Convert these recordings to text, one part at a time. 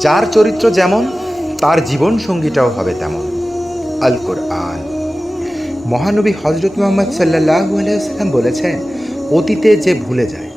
যার চরিত্র যেমন, তার জীবন সঙ্গীটাও হবে তেমন। আল কোরআন মহানবী হজরত মোহাম্মদ সাল্লাহ আলাইসাল্লাম বলেছেন, অতীতে যে ভুলে যায়,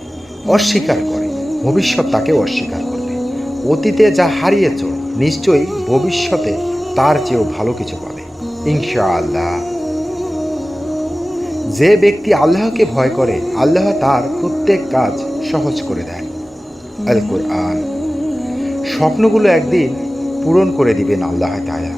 অস্বীকার করে। ভবিষ্যৎ তাকে অস্বীকার করবে। অতীতে যা হারিয়েছ, নিশ্চয়ই ভবিষ্যতে তার চেয়েও ভালো কিছু পাবে। ইনশাআল্লাহ। যে ব্যক্তি আল্লাহকে ভয় করে, আল্লাহ তার প্রত্যেক কাজ সহজ করে দেন। আল কোরআন স্বপ্নগুলো একদিন পূরণ করে দিবেন আল্লাহ তায়া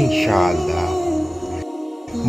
ইনশাআল্লাহ।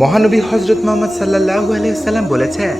মহানবী হজরত মোহাম্মদ সাল্লাহ আলাইসাল্লাম বলেছেন,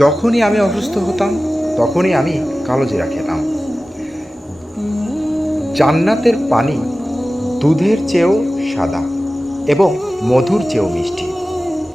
যখনই আমি অসুস্থ হতাম, তখনই আমি কালো জিরা খেতাম। জান্নাতের পানি দুধের চেয়েও সাদা এবং মধুর চেয়েও মিষ্টি।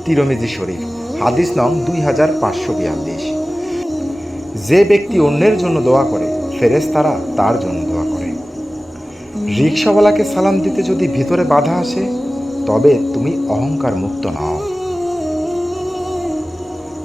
তিরমিজি শরীফ, হাদিস নং দুই হাজার পাঁচশো বিয়াল্লিশ। যে ব্যক্তি অন্যের জন্য দোয়া করে ফেরেস তারা তার জন্য দোয়া রিক্সাওয়ালাকে সালাম দিতে যদি ভিতরে বাধা আসে, তবে তুমি অহংকার মুক্ত নাও।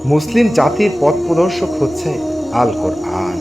মুসলিম জাতির পথ প্রদর্শক হচ্ছে আল কোরআন।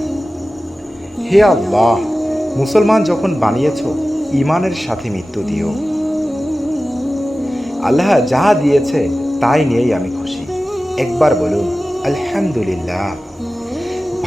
হে আল্লাহ, মুসলমান যখন বানিয়েছ ইমানের সাথে মৃত্যু দিও। আল্লাহ যা দিয়েছে, তাই নিয়েই আমি খুশি। একবার বলুন, আলহামদুলিল্লাহ।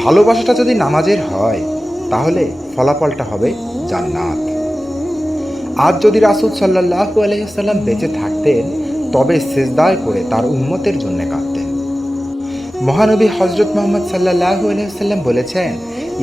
ভালোবাসাটা যদি নামাজের হয়, তাহলে ফলাফলটা হবে জান্নাত। আজ যদি রাসুল সাল্লাহ আলহিসাল্লাম বেঁচে থাকতেন, তবে সেজদায় করে তার উন্মতের জন্য কাঁদতেন। মহানবী হজরত মোহাম্মদ সাল্লাহ আলহিসাল্লাম বলেছেন,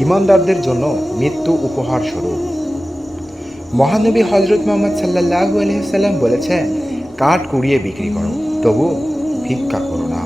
ইমানদারদের জন্য মৃত্যু উপহার স্বরূপ। মহানবী হজরত মোহাম্মদ সাল্লাহ আলহিসাল্লাম বলেছেন, কাঠ কুড়িয়ে বিক্রি করো তবু ভিক্ষা করো না।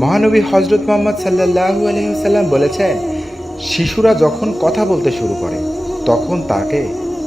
মহানবী হজরত মোহাম্মদ সাল্লাহ আলহিসাল্লাম বলেছেন, শিশুরা যখন কথা বলতে শুরু করে, তখন তাকে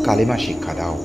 কালিমা শিক্ষা দাও।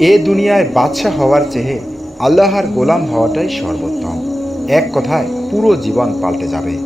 এ দুনিয়ায় বাদশাহ হওয়ার চেয়ে আল্লাহর গোলাম হওয়াটাই সর্বোত্তম। এক কথায়, পুরো জীবন পাল্টে যাবে।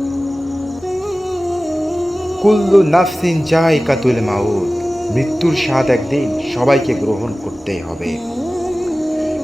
কুল্লু নাফসিন যাই জায়কাতুল মাউত। মৃত্যুর স্বাদ একদিন সবাইকে গ্রহণ করতেই হবে।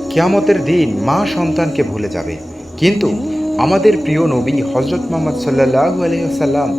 কিয়ামতের দিন মা সন্তানকে ভুলে যাবে। কিন্তু আমাদের প্রিয় নবী হজরত মোহাম্মদ সাল্লাহ আলহিসাল্লাম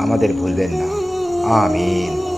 আমাদের ভুলবেন না। আমিন।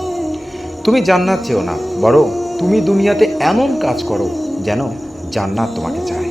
তুমি জান্নাত চেও না, বরং তুমি দুনিয়াতে এমন কাজ করো যেন জান্নাত তোমাকে চায়।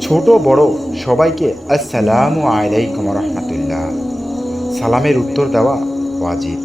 ছোট, বড় সবাইকে আসসালামু আলাইকুম রহমতুল্লাহ। সালামের উত্তর দেওয়া ওয়াজিব।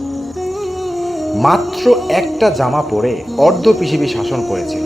মাত্র একটা জামা পরে অর্ধ পৃথিবী শাসন করেছিল।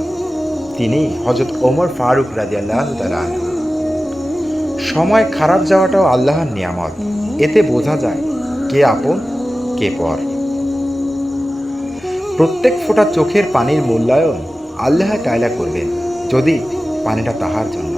তিনি হজরত ওমর ফারুক রাজিয়াল্লাহ তালাহ সময় খারাপ যাওয়াটাও আল্লাহর নিয়ামত। এতে বোঝা যায় কে আপন, কে পর। প্রত্যেক ফোঁটা চোখের পানির মূল্যায়ন আল্লাহ টায়লা করবেন যদি পানিটা তাহার জন্য